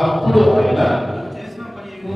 అప్పుడు ఆయన?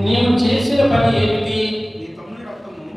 నీవు చేసిన పని ఏమిటి?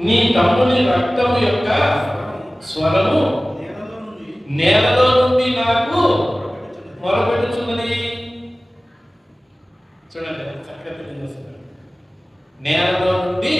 నీ తమ్ముని రక్తము యొక్క స్వరము నేలలో నుండి నాకు. మొరపెట్టుచున్నది చూడండి చక్కగా తెలియజేస్తున్నారు నేలలో నుండి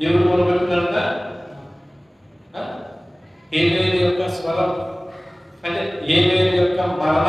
ఎవరు మొరపెట్టున్నారంట? ఏవేది యొక్క స్వరం? అంటే ఏవేది యొక్క మరణ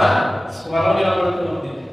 స్వరం వినబడుతుంది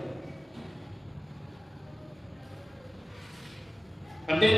అంటే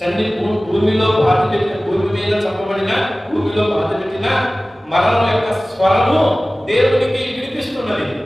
చండి భూమిలో బాధ పెట్టిన భూమి మీద చెప్పబడిన భూమిలో బాధ పెట్టిన మరణం యొక్క స్వరము దేవునికి వినిపిస్తున్నది.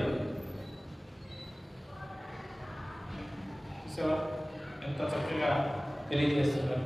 ఎంత చక్కగా తెలియజేస్తున్నారు.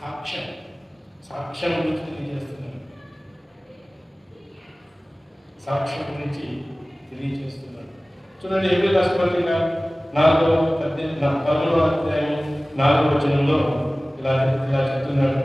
సాక్ష్యం. సాక్ష్యం గురించి తెలియజేస్తున్నారు. సాక్ష్యం గురించి తెలియజేస్తున్నారు. చూడండి ఏమి రాష్ట్రపతిగా నాలుగో పద్దెనిమిది పదమూడవ అధ్యాయం నాలుగో వచనంలో ఇలా ఇలా చెప్తున్నాడు.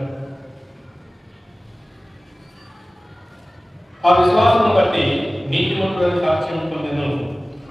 ఆ విశ్వాసం బట్టి నీతిమంతుడని సాక్ష్యం పొందిను.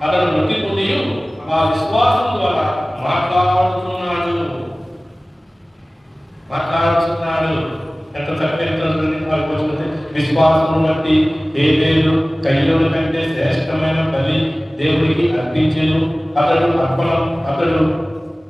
అతను మృతి పొంది ఆ విశ్వాసం ద్వారా మాట్లాడుతున్నాడు మాట్లాడుతున్నాడు ఎంత చక్కగా విశ్వాసం బట్టి ఏ వేలు కంటే శ్రేష్టమైన బలి దేవుడికి అర్పించెను. అతడు అర్పణం అతడు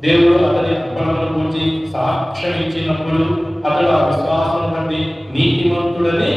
దేవుడు అతని అర్పణను గురించి సాక్ష్యం ఇచ్చినప్పుడు అతడు ఆ విశ్వాసం బట్టి నీతిమంతుడని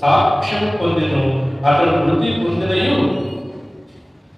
సాక్ష్యం పొందెను. అతడు మృతి పొందినయు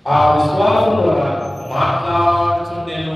ఆ విశ్వాసం ద్వారా మాట్లాడుచుండెను.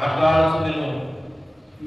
మాట్లాడుచుండెను.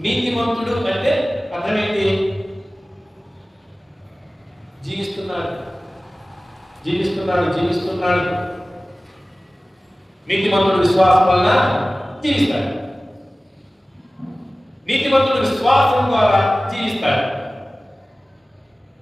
నీతిమంతుడు అంటే అతనైతే జీవిస్తున్నాడు. జీవిస్తున్నాడు జీవిస్తున్నాడు. నీతిమంతుడు విశ్వాసం వలన జీవిస్తాడు. నీతిమంతుడు విశ్వాసం ద్వారా జీవిస్తాడు.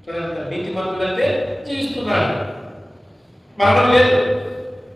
చూడండి నీతిమంతుడు అంటే జీవిస్తున్నాడు. మరణం లేదు.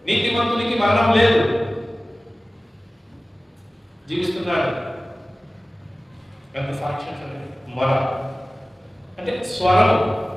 నీతిమంతునికి మరణం లేదు. జీవిస్తున్నాడు. ఎంత సాక్ష్యం మర అంటే స్వరం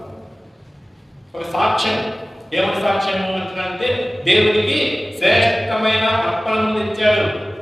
ఒక సాక్ష్యం. ఏమని సాక్ష్యం అంటే దేవుడికి శ్రేష్టమైన అర్పణను తెచ్చాడు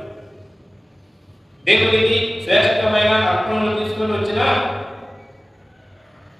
దేవుడికి శ్రేష్టమైన అర్పణలు తీసుకొని వచ్చిన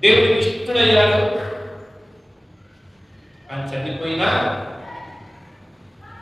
దేవుడికి ఇష్టడయ్యాడు. అని చనిపోయినా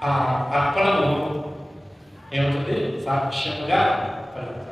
ఆ అర్పణము ఏమవుతుంది? సాక్ష్యంగా పడుతుంది